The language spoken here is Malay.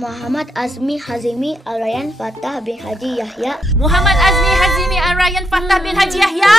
Muhammad Azmi Hazimi Al-Rayyan Fatah bin Haji Yahya. Muhammad Azmi Hazimi Al-Rayyan Fatah bin Haji Yahya.